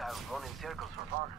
missile run in circles for fun.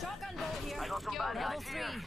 Shotgun bolt here. I got some Yo, bad guys here. Three.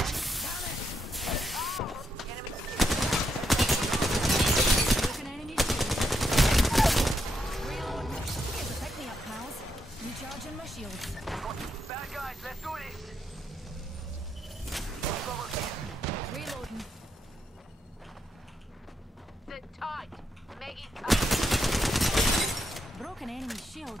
Broken enemy shield.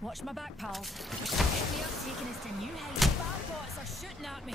Watch my back, pals. If the uptaken is to new heights, bad bots are shooting at me.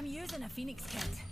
I'm using a phoenix kit.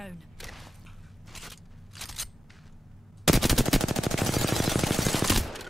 down.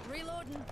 Reloading.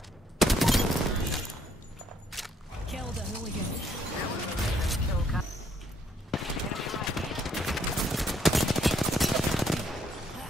Killed a hooligan.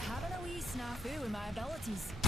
Having a wee snafu in my abilities.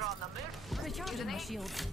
You're on the move. Recharging my shields.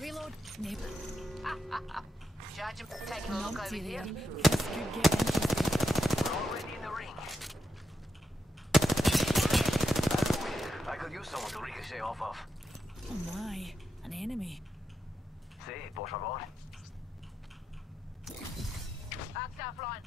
Reload. Nope. Judge him taking a look over here. This could get interesting. We're already in the ring. I could use someone to ricochet off of. Oh my, an enemy. Sí, por favor. Axe offline.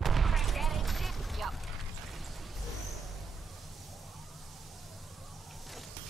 Crank that ain't shit. Yup.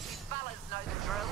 You fellas know the drill.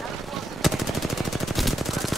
No one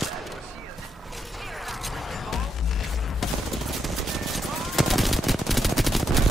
Vacuum shield. Tear it up, wicked ball.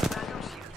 Vacuum shield.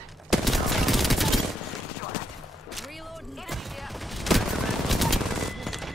Shot at. Reloading. Enemy here.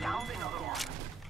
Down another one.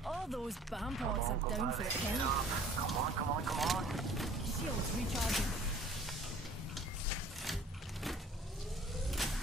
All those bomb pots are down for a Get penny. up. Come on, come on, come on. Shields recharging.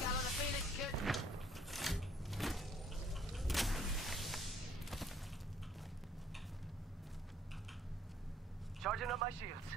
Gal on a Phoenix kit. Charging up my shields.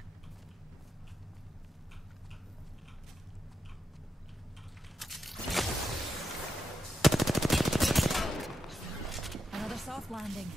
Another soft landing.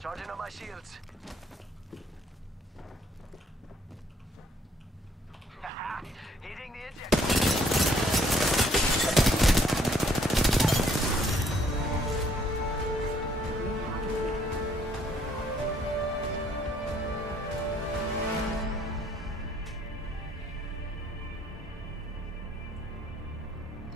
Charging up my shields.